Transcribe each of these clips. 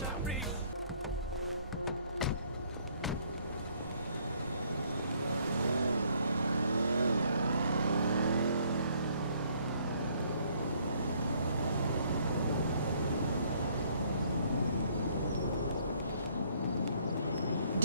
Do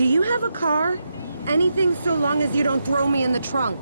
you have a car? Anything so long as you don't throw me in the trunk.